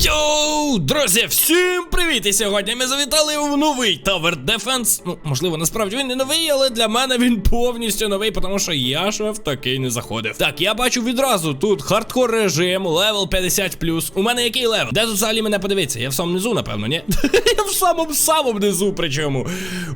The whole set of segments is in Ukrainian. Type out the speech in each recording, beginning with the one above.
Йоу, друзі, всім привіт! І сьогодні ми завітали в новий Tower Defense. Ну, можливо, насправді він не новий, але для мене він повністю новий, тому що я ще в такий не заходив. Так, я бачу відразу тут хардкор режим, левел 50 У мене який левел? Де тут взагалі мене подивитися? Я в самому низу, напевно, ні? я в самому самому низу, причому.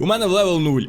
У мене левел 0.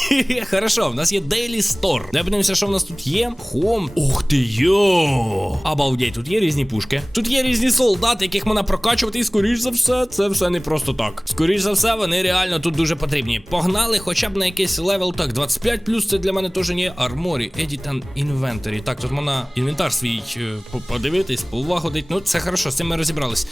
Хорошо, в нас є Daily Store. Де подивимося, що в нас тут є? Хом. Ух ти йо! Обалдеть, тут є різні пушки. Тут є різні солдати, яких можна прокачувати, і скоріш за все, це все не просто так. Скоріш за все, вони реально тут дуже потрібні. Погнали хоча б на якийсь левел. Так, 25 плюс це для мене теж не арморі. Edit and Inventory. Так, тут можна інвентар свій е, по- подивитись, полагодить. Ну, це хорошо, з цим ми розібрались.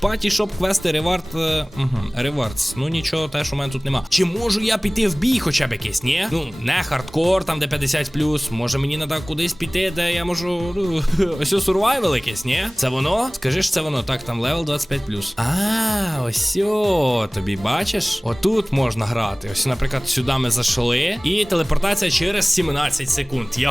Паті, шоп, квести, ревард. Угу, ревардс. Ну нічого, теж у мене тут нема. Чи можу я піти в бій хоча б якийсь, ні? Ну, не хардкор, там де 50 плюс. Може мені треба кудись піти, де я можу. Ну, ось у сурвайвел якийсь, ні? Це воно? Скажи ж це воно. Так, там левел 25 плюс. А, ось о, тобі бачиш? Отут можна грати. Ось, наприклад, сюди ми зайшли. І телепортація через 17 секунд. Я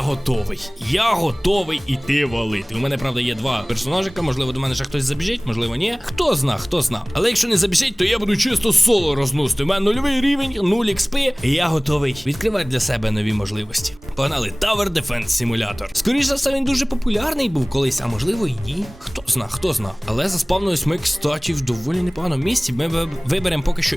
готовий. Я готовий іти валити. У мене, правда, є два персонажика. Можливо, до мене ще хтось забіжить, можливо, ні. Хто зна, хто зна. Але якщо не забіжить, то я буду чисто соло розносити. У мене нульовий рівень, 0 XP. І я готовий відкривати для себе нові можливості. Погнали, Tower Defense Simulator. Скоріше за все, він дуже популярний був колись, а можливо і ні. Хто зна, хто зна. Але заспавнились ми, кстати, в доволі непоганому місці. Ми виберемо поки що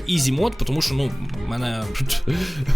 Easy мод, тому що, ну, у мене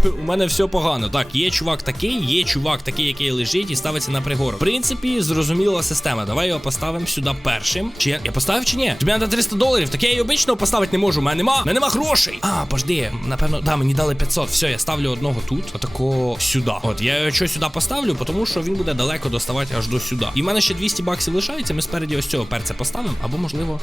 у мене все погано. Так, є чувак такий, є чувак такий, який лежить і ставиться на пригору. В принципі, зрозуміла система. Давай його поставимо сюди першим. Чи я, я поставив чи ні? Тобі треба 300 доларів. Так я її обичного поставити не можу. У мене нема. У мене нема грошей. А, пожди, напевно, да, мені дали 500. Все, я ставлю одного тут, отако сюди. От, я його що сюди поставлю, тому що він буде далеко доставати аж до сюди. І в мене ще 200 баксів лишається. Ми спереді ось цього перця поставимо. Або можливо,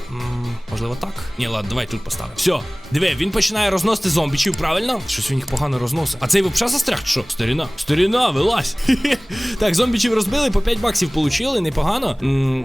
можливо, так. Ні, ладно, давай тут поставимо. Все, диви, він починає розносити зомбічів, правильно? Щось він їх погано розносить. А цей взагалі застряг, що? Старіна. Старіна, вилазь. так, зомбічів розбили, по 5 баксів получили, непогано.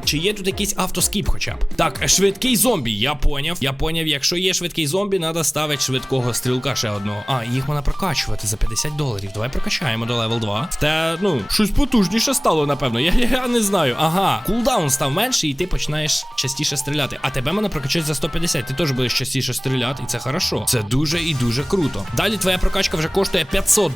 Чи є тут якийсь автоскіп хоча б? Так, швидкий зомбі, я поняв. Я поняв, якщо є швидкий зомбі, треба ставити швидкого стрілка ще одного. А, їх можна прокачувати за 50 доларів. Давай прокачаємо до левел 2. Та, ну, щось потужніше стало, напевно. Я, я не знаю. Ага, кулдаун став менший, і ти починаєш частіше стріляти. А тебе мене прокачать за 150. Ти теж будеш частіше стріляти, і це хорошо. Це дуже і дуже круто. Далі твоя прокачка вже коштує 500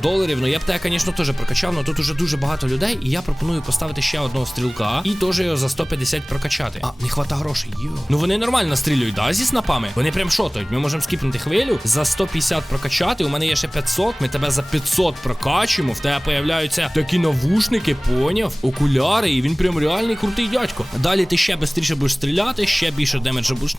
доларів. Ну я б тебе, звісно, теж прокачав, але тут уже дуже багато людей, і я пропоную поставити ще одного стрілка і теж його за 150 прокачати. А, не хвата грошей. Йо. Ну вони нормально стрілюють, да, зі снапами. Вони прям шотають. Ми можемо скіпнути хвилю за 150 прокачати. У мене є ще 500. Ми тебе за 500 прокачуємо. В тебе появляються такі навушники, поняв, окуляри, і він прям реальний крутий дядько. Далі ти ще швидше будеш стріляти, ще більше демеджа будеш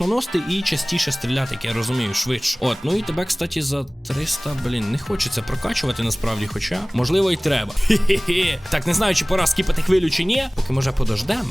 наносити і частіше стріляти, як я розумію, швидше. От, ну і тебе, кстати, за 300, блін, не хочеться прокачувати насправді, хоча можливо і треба. Хе-хе-хе. Так, не знаю, чи пора скіпати хвилю чи ні. Поки може подождем.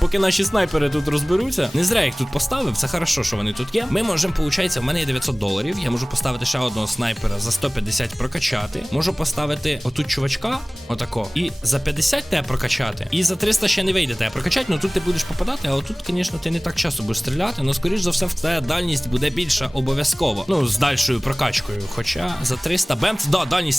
Поки наші снайпери тут розберуться. Не зря їх тут поставив. Це хорошо, що вони тут є. Ми можемо, получається, в мене є 900 доларів. Я можу поставити ще одного снайпера за 150 прокачати. Можу поставити отут чувачка, отако, і за 50 тебе прокачати. І за 300 ще не вийде тебе прокачати. Ну тут ти будеш попадати, а отут, звісно, ти не так часто будеш стріляти. Ну, скоріш за все, в тебе дальність буде більша обов'язково. Ну, з дальшою прокачкою. Хоча за 300 бемц, да, дальність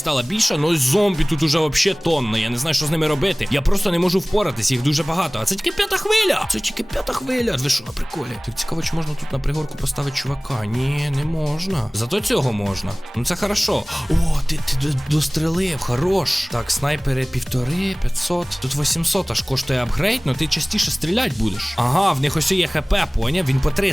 стала більша, ну і зомбі тут уже вообще тонна. Я не знаю, що з ними робити. Я просто не можу впоратись, їх дуже багато. А це тільки п'ята хвиля. Це тільки п'ята хвиля. Ви що на приколі? Так цікаво, чи можна тут на пригорку поставити чувака? Ні, не можна. Зато цього можна. Ну це хорошо. О, ти, ти дострелив, хорош. Так, снайпери півтори, 500. Тут 800 аж коштує апгрейд, ну ти частіше стріляти будеш. Ага, в них ось є хп, поняв? Він по три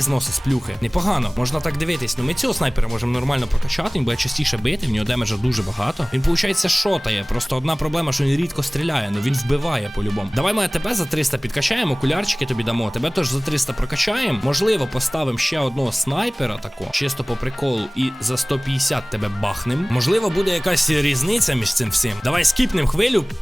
зносить з плюхи. Непогано, можна так дивитись. Ну ми цього снайпера можемо нормально прокачати, він буде частіше бити, в нього демеджа дуже багато. Він, виходить, шотає. Просто одна проблема, що він рідко стріляє, ну він вбиває по-любому. Давай ми тебе за 300 підкачаємо, окулярчики тобі дамо. Тебе теж за 300 прокачаємо. Можливо, поставимо ще одного снайпера тако, чисто по приколу, і за 150 тебе бахнем. Можливо, буде якась різниця між цим всім. Давай скіпнем хвилю,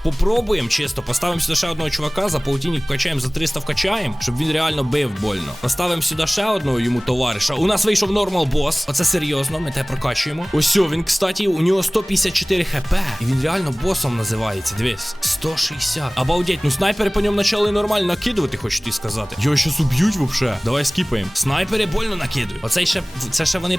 попробуємо чисто. Поставимо сюди ще одного чувака, за паутінник вкачаємо, за 300 вкачаємо, щоб він реально бив больно. Поставимо сюди ще одного йому товариша. У нас вийшов нормал бос. Оце серйозно, ми те прокачуємо. Ось він, кстати, у нього 154 хп. І він реально босом називається. Дивись, 160. Обалдеть, ну снайпери по ньому почали нормально накидувати, хочу тобі сказати. Його щас уб'ють вообще. Давай скіпаємо. Снайпери больно накидують. Оцей ще це ще вони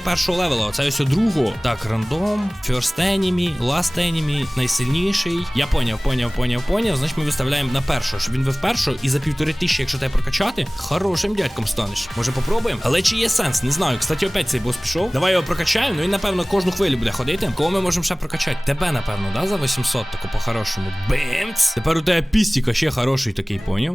першого левела, оце ось другого. Так, рандом, first enemy, last enemy, найсильніший. Я поняв, поняв, поняв, поняв. Значить, ми виставляємо на першого, щоб він вив першого і за півтори тисячі, якщо тебе прокачати, хорошим дядьком станеш. Думаєш? Може попробуємо? Але чи є сенс? Не знаю. Кстати, опять цей бос пішов. Давай його прокачаємо. Ну він, напевно, кожну хвилю буде ходити. Кого ми можемо ще прокачати? Тебе, напевно, да, за 800, таку по-хорошому. Бемц! Тепер у тебе пістіка ще хороший такий, поняв?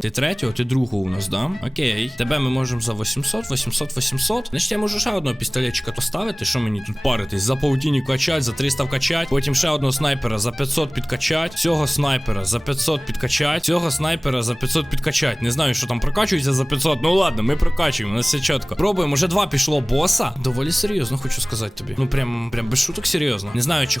Ти третього, ти другого у нас, да? Окей. Тебе ми можемо за 800, 800, 800. Значить, я можу ще одного пістолетчика поставити. Що мені тут паритись? За паутіні качать, за 300 вкачать. Потім ще одного снайпера за 500 підкачать. Цього снайпера за 500 підкачать. Цього снайпера за 500 підкачать. Не знаю, що там прокачується за 500. Ну ладно, ми прокачуємо, у нас все чітко. Пробуємо, вже два пішло боса. Доволі серйозно, хочу сказати тобі. Ну прям, прям без шуток серйозно. Не знаю, чи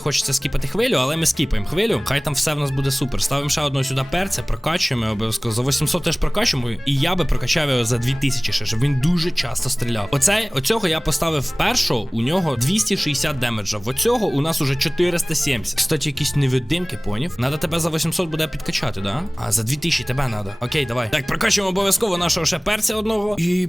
хочеться скіпати хвилю, але ми скіпаємо хвилю. Хай там все в нас буде супер. Ставимо ще одного сюди перця, прокачуємо обов'язково. За 800 теж прокачуємо. І я би прокачав його за 2000 ще, щоб він дуже часто стріляв. Оцей, оцього я поставив першого, у нього 260 демеджа. В оцього у нас уже 470. Кстати, якісь невидимки, поняв? Надо тебе за 800 буде підкачати, да? А за 2000 тебе надо. Окей, давай. Так, прокачуємо обов'язково нашого ще перця одного. І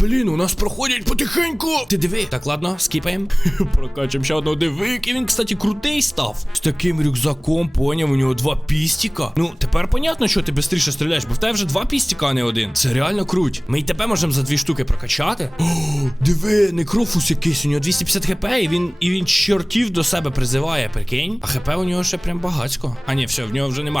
блін, у нас проходять потихеньку. Ти диви. Так, ладно, скіпаємо. Прокачуємо ще одного диви. який Він, кстати, крутий став. З таким рюкзаком, поняв, у нього два пістіка. Ну, тепер понятно, що ти швидше стріляєш, бо в тебе вже два пістіка, а не один. Це реально круть. Ми й тебе можемо за дві штуки прокачати. О, диви, некрофус якийсь, у нього 250 хп, і він і він чортів до себе призиває, прикинь. А хп у нього ще прям багацько. А ні, все, в нього вже нема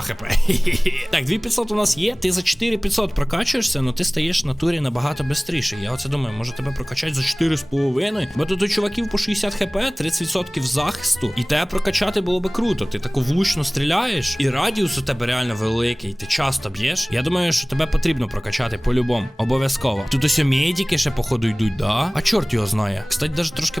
хп. так, 2500 у нас є. Ти за 4500 прокачуєшся, ну ти стаєш в натурі набагато швидше. Я оце думаю, може тебе прокачати за 4,5. Бо тут у чуваків по 60 хп, 30% захисту. І тебе прокачати було би круто. Ти тако влучно стріляєш, і радіус у тебе реально великий. Ти часто б'єш. Я думаю, що тебе потрібно прокачати по-любому. Обов'язково. Тут ось медики ще, походу, йдуть, да? А чорт його знає. Кстати, навіть трошки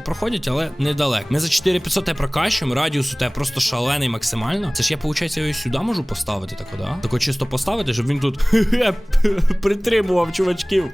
проходять, але недалеко. Ми за 4500 тебе прокачуємо, радіус у тебе просто шалений максимально. Це ж я, виходить, його сюди можу поставити, тако, да? Тако чисто поставити, щоб він тут притримував чувачків.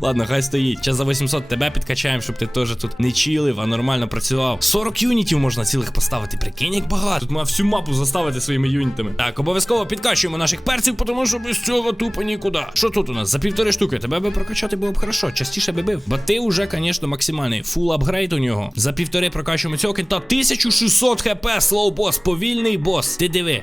Ладно, хай стоїть. Час за 800 тебе підкачаємо, щоб ти теж тут не чилив, а нормально працював. 40 юнітів можна цілих поставити. Прикинь, як багато. Тут мав всю мапу заставити своїми юнітами. Так, обов'язково підкачуємо наших перців, тому що без цього тупо нікуди. Що тут у нас? За півтори штуки. Тебе би прокачати було б хорошо. Частіше би бив. Бо ти вже, звісно, максимальний. Фул апгрейд у нього. За півтори прокачуємо цього кента. 1600 хп, слоу бос, повільний бос. Ти диви.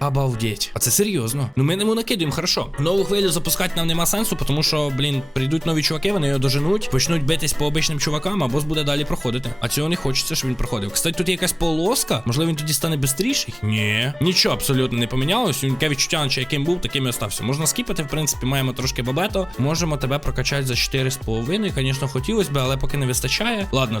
Обалдеть. А це серйозно. Ну ми йому накидуємо, хорошо. Нову хвилю запускати нам нема сенсу, тому що, блін, прийдуть нові чуваки, вони його доженуть, почнуть битись по обичним чувакам, а бос буде далі проходити. А цього не хочеться, щоб він проходив. Кстати, тут є якась полоска. Можливо, він тоді стане бистріший? Ні. Нічого абсолютно не помінялось. Він відчуття, наче яким був, таким і остався. Можна скіпати, в принципі, маємо трошки бабето. Можемо тебе прокачати за 4,5. Звісно, хотілося б, але поки не вистачає. Ладно,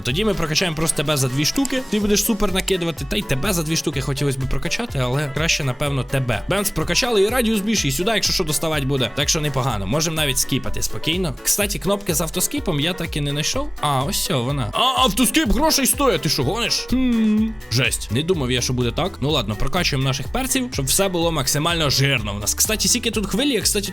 тоді ми прокачаємо просто тебе за дві штуки. Ти будеш супер накидувати. Та й тебе за дві штуки хотілося б прокачати, але краще, напевно, тебе. Бенц прокачали і радіус більший. Сюди, якщо що доставати буде. Так що непогано. Можемо навіть скіпати спокійно. Кстати, кнопки з автоскіпом я так і не знайшов. А, ось все, вона. А, автоскіп грошей стоїть. Ти що гониш? Хм, жесть. Не думав я, що буде так. Ну ладно, прокачуємо наших перців, щоб все було максимально жирно у нас. Кстати, скільки тут хвилі, я, кстати,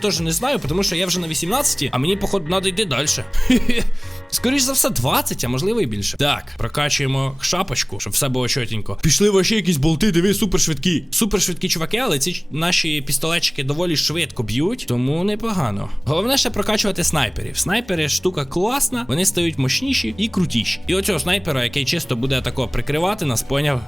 теж не знаю, тому що я вже на 18, а мені, походу, треба йти далі. Скоріше за все, 20, а можливо і більше. Так, прокачуємо шапочку, щоб все було чотенько. Пішли ваші якісь болти, диви, супер швидкі. Супер швидкі чуваки, але ці наші пістолетчики доволі швидко б'ють, тому непогано. Головне ще прокачувати снайперів. Снайпери штука класна, вони стають мощніші і крутіші. І оцього снайпера, який чисто буде тако прикривати, нас поняв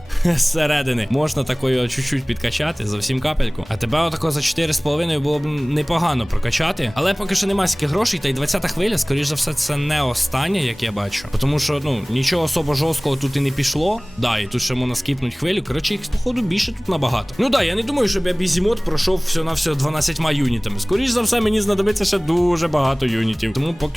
зсередини. Можна такою чуть-чуть підкачати, зовсім капельку. А тебе отако за 4,5 було б непогано прокачати. Але поки що немає стільки грошей, та й 20-та хвиля, скоріш за все, це не остання, як я бачу. Тому що, ну, нічого особо жорсткого тут і не пішло. Да, і тут ще можна скіпнуть хвилю. Коротше, їх, походу, більше тут набагато. Ну да, я не думаю, щоб я бізімот пройшов все на все 12 юнітами. Скоріш за все, мені знадобиться ще дуже багато юнітів. Тому поки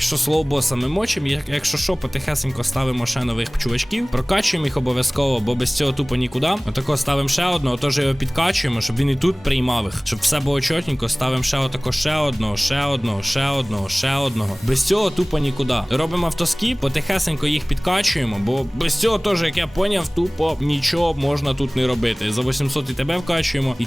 що слоу боса ми мочимо. Як, якщо що, потихесенько ставимо ще нових чувачків. Прокачуємо їх обов'язково, бо без цього тупо нікуди. Отако ставимо ще одного, теж його підкачуємо, щоб він і тут приймав їх. Щоб все було чотненько, ставимо ще отако ще одного, ще одного, ще одного, ще одного. Без цього тупо нікуди. Робимо автоскіп, потихесенько їх підкачуємо, бо без цього теж, як я поняв, тупо нічого можна тут не робити. За 800 і тебе вкачуємо, і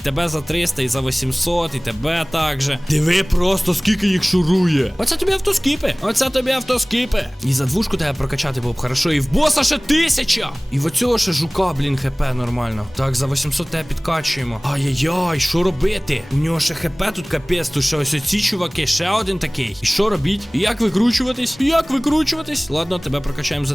тебе за 300, і за 800, і тебе також. Диви просто скільки їх шурує. Оце тобі автоскіпи. Оце тобі автоскіпи. І за двушку тебе прокачати було б хорошо. І в боса ще тисяча. І в оцього ще жука, блін, хп нормально. Так, за 800 тебе підкачуємо. Ай-яй-яй, що робити? У нього ще хп тут капець, тут ще ось оці чуваки, ще один такий. І що робіть? І як викручуватись? І як викручуватись? Прокачуватись. Ладно, тебе прокачаємо за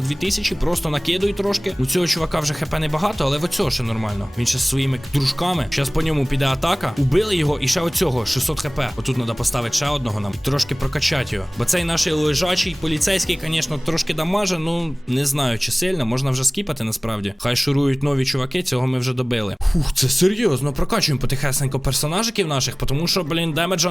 2000, просто накидуй трошки. У цього чувака вже хп небагато, але в оцього ще нормально. Він ще зі своїми дружками. Зараз по ньому піде атака. Убили його і ще оцього 600 хп. Отут треба поставити ще одного нам. І трошки прокачати його. Бо цей наш лежачий поліцейський, звісно, трошки дамаже. Ну не знаю, чи сильно. Можна вже скіпати насправді. Хай шурують нові чуваки, цього ми вже добили. Фух, це серйозно. Прокачуємо потихесенько персонажиків наших, тому що, блін, демеджа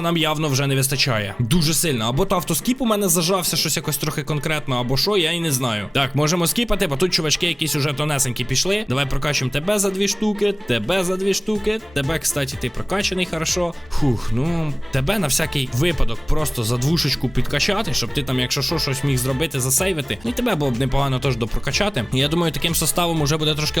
нам явно вже не вистачає. Дуже сильно. Або то автоскіп у мене зажався щось якось трохи конкретно, або що, я і не знаю. Так, можемо скіпати, бо тут чувачки якісь уже тонесенькі пішли. Давай прокачуємо тебе за дві штуки, тебе за дві штуки. Тебе, кстати, ти прокачаний хорошо. Фух, ну тебе на всякий випадок просто за двушечку підкачати, щоб ти там, якщо що, щось міг зробити, засейвити. Ну і тебе було б непогано теж допрокачати. Я думаю, таким составом уже буде трошки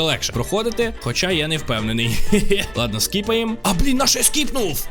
легше проходити, хоча я не впевнений. Ладно, скіпаємо. А блін, наш я скіпнув.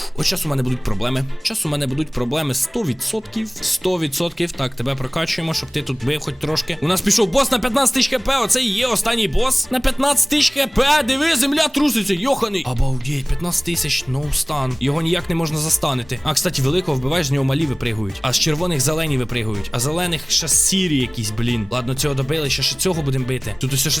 Ось зараз у мене будуть проблеми. Зараз у мене будуть проблеми 100%. 100%. Так, тебе прокачуємо, щоб ти тут бив хоч трошки. У нас пішов бос на 15 тисяч хп. Оце і є останній бос. На 15 тисяч хп. Диви, земля труситься, йоханий. Обалдеть, 15 тисяч, ноу стан. Його ніяк не можна застанити. А, кстати, великого вбиваєш, з нього малі випригують. А з червоних зелені випригують. А зелених ще сірі якісь, блін. Ладно, цього добили, ще ще цього будемо бити. Тут ось ще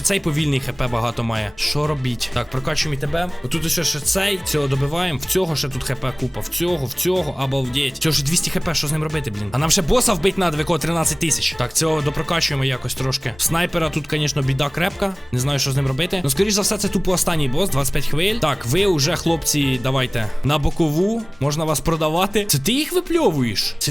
цей повільний хп багато має. Що робіть? Так, прокачуємо і тебе. Отут ось ще цей, цього добиваємо. В цього ще тут хп купа. В цього, в цього, обалдеть. Цього ж 200 хп, що з ним робити, блін? А нам ще боса вбить надо, в якого 13 тисяч. Так, цього допрокачуємо якось трошки. Снайпера тут, звісно, біда крепка. Не знаю, що з ним робити. Ну, скоріш за все, це тупо останній бос, 25 хвиль. Так, ви вже, хлопці, давайте на бокову. Можна вас продавати. Це ти їх випльовуєш? Це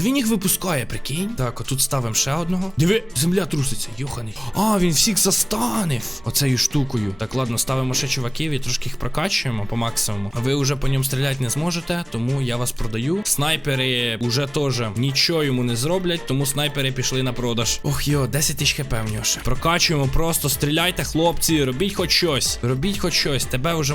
він їх випускає, прикинь. Так, отут ставимо ще одного. Диви, земля труситься, йоханий. А, він всіх застанив. Оцею штукою. Так, ладно, ставимо ще чуваків і трошки їх прокачуємо по максимуму. А ви вже по ньому стріляти не зможете, тому я вас продаю. Снайпери вже теж нічого йому не зроблять, тому снайпери пішли на продаж. Ох йо, 10 тисяч хп в нього ще. Прокачуємо, просто стріляйте, хлопці, робіть хоч щось. Робіть хоч щось. Тебе вже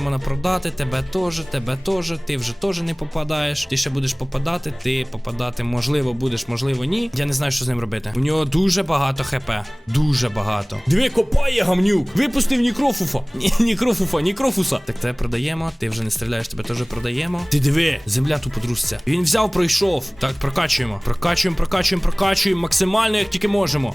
можна продати, тебе теж, тебе теж. Ти вже теж не попадаєш. Ти ще будеш попадати, ти попадати, можливо, будеш, можливо, ні. Я не знаю, що з ним робити. У нього дуже багато хп. Дуже багато. Диви, копає гамнюк. Випустив нікрофуфа. Ні, нікрофуфа, нікрофуса. Так тебе продаємо. Ти вже не стріляєш, тебе теж продаємо. Ти диви, земля тупо труситься. Він взяв, пройшов. Так, прокачуємо. Прокачуємо, прокачуємо, прокачуємо. Максимально, як тільки можемо.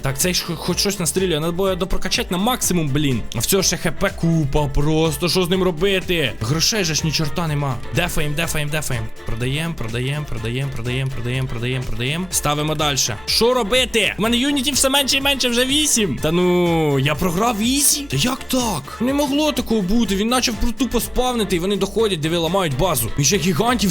Так, цей ж хоч щось настрілює. Надо було допрокачати на максимум, блін. А в цього ще хп купа. Просто що з ним робити? Грошей же ж ні чорта нема. Дефаєм, дефаєм, дефаєм. Продаємо, продаємо, продаємо, продаємо, продаємо, продаємо, продаємо. Ставимо далі. Що робити? У мене юнітів все менше і менше, вже 8. Та ну, я програв 8? Та як так? Не могло такого бути. Він почав тупо спавнити, і вони доходять, диви, ламають базу. Він ще гігантів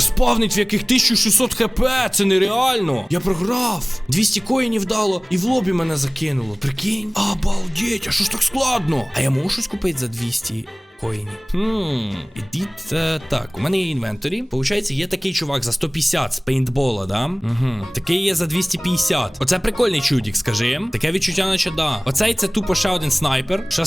спавнить, в яких 1600 хп. Це нереально. Я програв. 200 коїнів дало, і в лобі мене закинуло. Прикинь? Обалдеть, а що ж так складно? А я можу щось купити за 200? Коїнів. Хм, ідіть е, так. У мене є інвенторі. Получається, є такий чувак за 150 з пейнтбола, да? Угу. Такий є за 250. Оце прикольний чудік, скажи. Таке відчуття, наче да. Оцей це тупо ще один снайпер, ще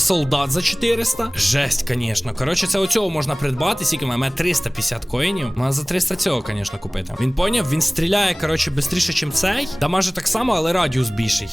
солдат за 400. Жесть, звісно. Коротше, це оцього можна придбати. Скільки має 350 коїнів. Можна за 300 цього, звісно, купити. Він поняв, він стріляє, коротше, швидше, ніж цей. Дамаже так само, але радіус більший.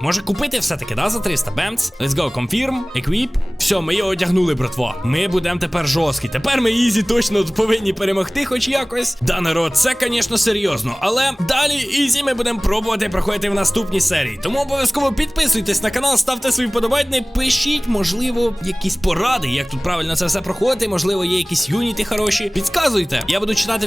Може купити все-таки, да, за 300? Бемц? Let's go, confirm. Еквіп. Все, ми його одягнули, братва. Ми будемо тепер жорсткі. Тепер ми ізі точно повинні перемогти, хоч якось. Да, народ, це, звісно, серйозно. Але далі ізі ми будемо пробувати проходити в наступній серії. Тому обов'язково підписуйтесь на канал, ставте свої подобайки, пишіть, можливо, якісь поради, як тут правильно це все проходити. Можливо, є якісь юніти хороші. Підказуйте. Я буду читати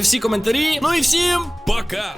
всі коментарі. Ну і всім пока!